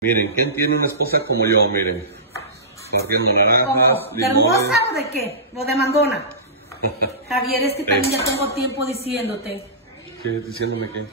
Miren, ¿quién tiene una esposa como yo? Miren, partiendo naranjas. ¿De hermosa o de qué? ¿O de mandona? Javier, es que también ya tengo tiempo diciéndote ¿Qué? Diciéndome qué.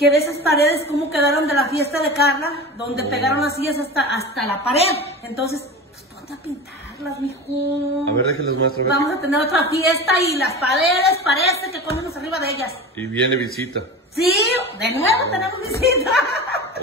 que de esas paredes, cómo quedaron de la fiesta de Carla, donde pegaron las sillas hasta, hasta la pared. Entonces, pues ponte a pintarlas, mijo. A ver, déjenles muestro. Vamos a tener otra fiesta y las paredes parece que comemos arriba de ellas. Y viene visita. Sí, de nuevo tenemos visita.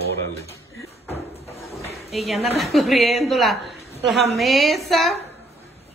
Órale. Y ya andan recorriendo la, la mesa.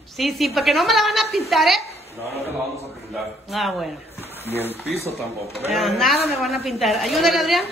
Sí, sí, porque no me la van a pintar, ¿eh? No, no me la vamos a pintar. Ah, bueno. Ni el piso tampoco. Ya, nada me van a pintar. Ayúdenle, Adrián.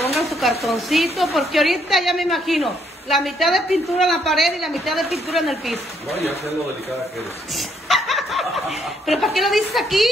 Pongan su cartoncito, porque ahorita ya me imagino la mitad de pintura en la pared y la mitad de pintura en el piso. No, ya sé lo delicada que eres. ¿Pero para qué lo dices aquí?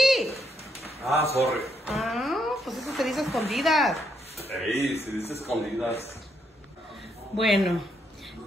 Ah, sorry. Ah, pues eso se dice escondidas. Ey, se dice escondidas. Bueno,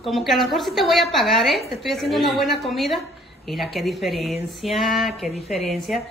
como que a lo mejor sí te voy a pagar, ¿eh? Te estoy haciendo Sí. una buena comida. Mira qué diferencia, qué diferencia.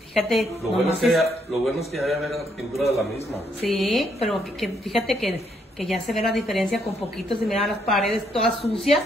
Fíjate, Lo bueno, es que ya, lo bueno es que ya ve la pintura de la misma. Sí, pero que, que fíjate que, que ya se ve la diferencia con poquitos de mirar las paredes todas sucias.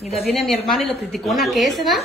Y la viene mi hermana y lo criticona que es, ¿verdad?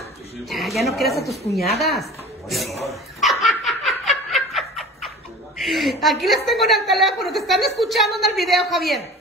Ya, ya no quieres a tus cuñadas. Aquí les tengo en el teléfono, te están escuchando en el video, Javier.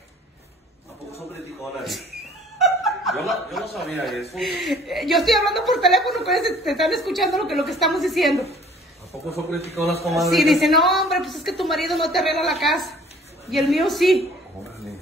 Yo, no- yo no sabía eso. Eh, Yo estoy hablando por teléfono con ese, te están escuchando lo que, lo que estamos diciendo. ¿A poco son criticonas, comadre? Sí, dice, no, hombre, pues es que tu marido no te arregla la casa. Y el mío sí. Órale.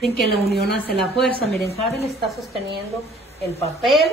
Dicen que la unión hace la fuerza. Miren, Javi le está sosteniendo el papel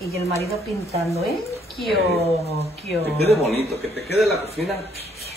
y el marido pintando, ¿eh? Kio, kio. Que quede bonito, que te quede la cocina.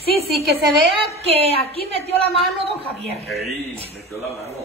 Sí, sí, que se vea que aquí metió la mano don Javier. Ey, metió la mano.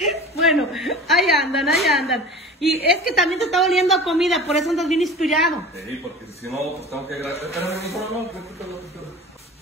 Bueno, ahí andan, ahí andan. Y es que también te está oliendo a comida, por eso andas bien inspirado. Ey, porque si no, pues tengo que no.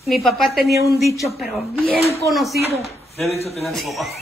Mi papá tenía un dicho, pero bien conocido, ¿Qué dicho tenía tu papá?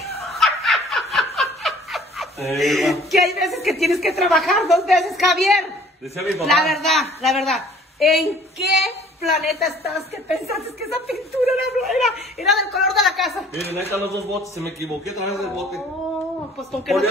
Eh, que hay veces que tienes que trabajar dos veces, Javier. Decía mi papá. La verdad, la verdad. ¿En qué planeta estás que pensaste que esa pintura era, era, era del color de la casa? Miren, ahí están los dos botes, se me equivoqué otra vez del bote. Oh, pues con que, no te,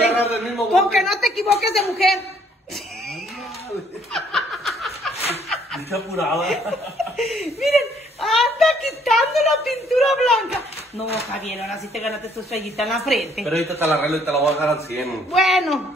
con que no te equivoques de mujer. Está apurada. Miren, anda quitando la pintura blanca. No, Javier, ahora sí te ganaste tu estrellita en la frente. Pero ahorita te la arreglo y te la voy a dejar al 100. Bueno,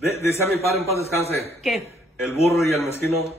De- decía mi padre en paz descanse. ¿qué? El burro y el mezquino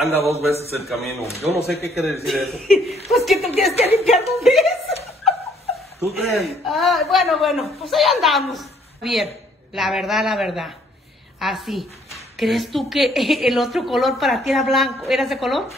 anda dos veces el camino. Yo no sé qué quiere decir eso. Pues que te tienes que limpiar dos veces. ¿Tú crees? Ay, bueno, bueno, pues ahí andamos. Bien, la verdad, la verdad. Así. ¿Crees tú que el otro color para ti era blanco? ¿Era ese color?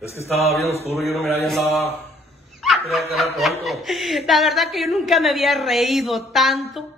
Es que estaba bien oscuro, yo no miraba, ya andaba. La verdad que yo nunca me había reído tanto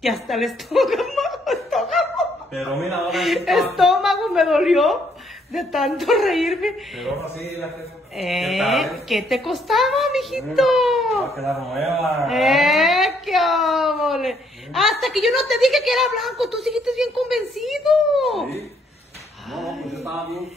que hasta el estómago, estómago, Pero mira, ahora sí está- estómago me dolió de tanto reírme. Pero ahora sí, la que. Eh, ¿Qué tal? ¿Qué te costaba, mijito? Va a quedar nueva. Eh, qué óvole. Hasta que yo no te dije que era blanco, tú seguiste bien convencido. ¿Sí? No, pues yo estaba bien.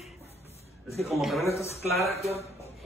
Es que como también estás clara, claro.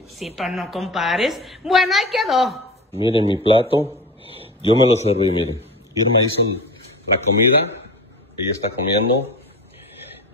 Sí, pero no compares. Bueno, ahí quedó. Miren mi plato, yo me lo serví, miren. Irma hizo la comida, ella está comiendo,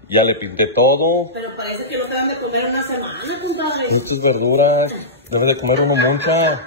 ya le pinté todo, Pero parece que lo acaban de comer una semana, compadre. muchas verduras, debe de comer uno mucha.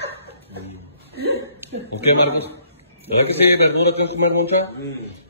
¿Ok, Marcos? ¿Verdad que sí, verdura que comer mucha?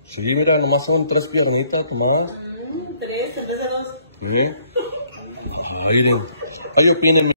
Sí, mira, nomás son tres piernitas, nomás. Tres en vez de dos. ¿Sí? Ay, miren. Ay, opinen,